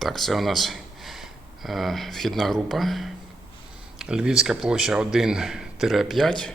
Так, це у нас е, вхідна група. Львівська площа 1-5,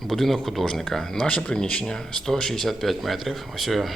будинок художника. Наше приміщення 165 метрів. Ось е,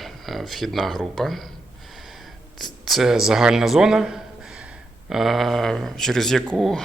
вхідна група. Це загальна зона, е, через яку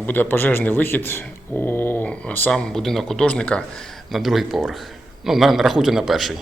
буде пожежний вихід у сам будинок художника на другий поверх. Ну, на, рахуйте на перший.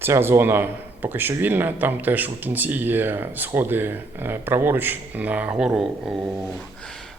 Ця зона поки що вільна, там теж у кінці є сходи е, праворуч на гору у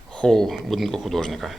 хол будинку художника.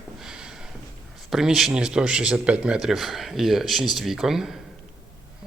В приміщенні 165 метрів є 6 вікон.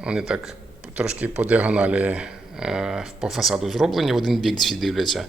Вони так трошки по діагоналі е, по фасаду зроблені, в один бік всі дивляться.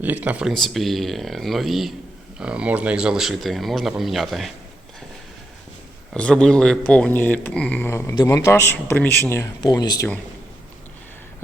Вікна, в принципі, нові, е, можна їх залишити, можна поміняти. Зробили повний демонтаж у приміщенні повністю.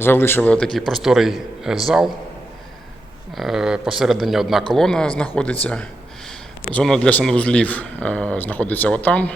Залишили отакий просторий е, зал. Е, Посередині одна колона знаходиться. Зона для санвузлів е, знаходиться отам.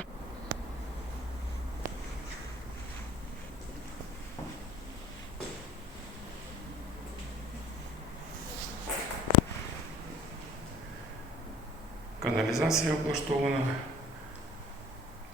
Каналізація облаштована,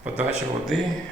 подача води.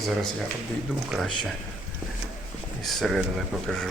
Зараз я обійду краще і зсередини покажу.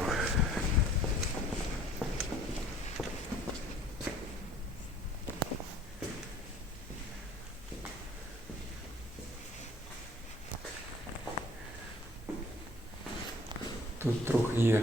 Тут трохи є.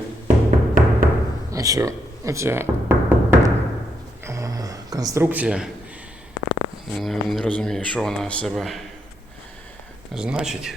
Ось о- оця е, конструкція. Не, не розумію, що вона з себе значить.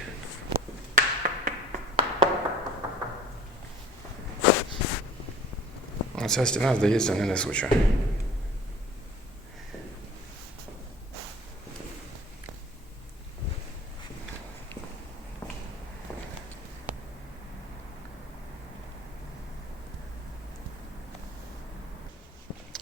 Оця стіна, здається, не несуча.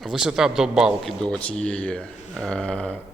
Висота до балки до цієї е,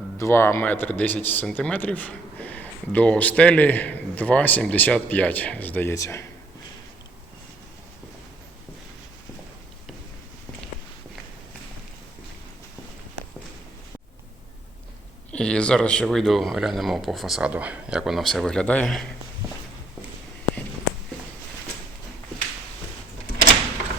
2 метри 10 сантиметрів, до стелі 2,75, здається. І зараз ще вийду, глянемо по фасаду, як воно все виглядає.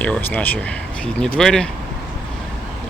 І ось наші вхідні двері.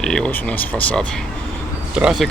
І ось у нас фасад. Трафік